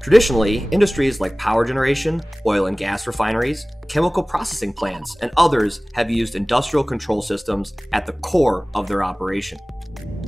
Traditionally, industries like power generation, oil and gas refineries, chemical processing plants, and others have used industrial control systems at the core of their operation.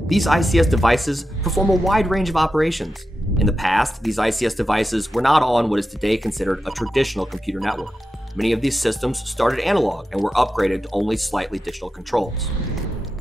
These ICS devices perform a wide range of operations. In the past, these ICS devices were not on what is today considered a traditional computer network. Many of these systems started analog and were upgraded to only slightly digital controls.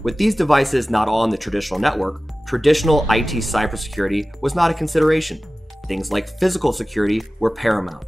With these devices not on the traditional network, traditional IT cybersecurity was not a consideration. Things like physical security were paramount.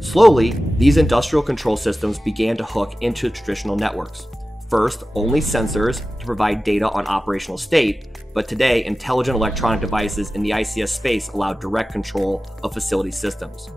Slowly, these industrial control systems began to hook into traditional networks. First, only sensors to provide data on operational state, but today, intelligent electronic devices in the ICS space allow direct control of facility systems.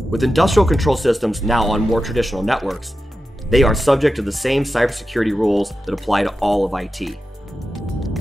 With industrial control systems now on more traditional networks, they are subject to the same cybersecurity rules that apply to all of IT.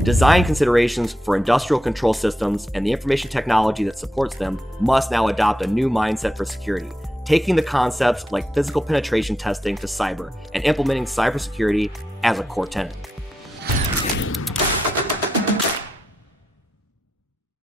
Design considerations for industrial control systems and the information technology that supports them must now adopt a new mindset for security, taking the concepts like physical penetration testing to cyber and implementing cybersecurity as a core tenet.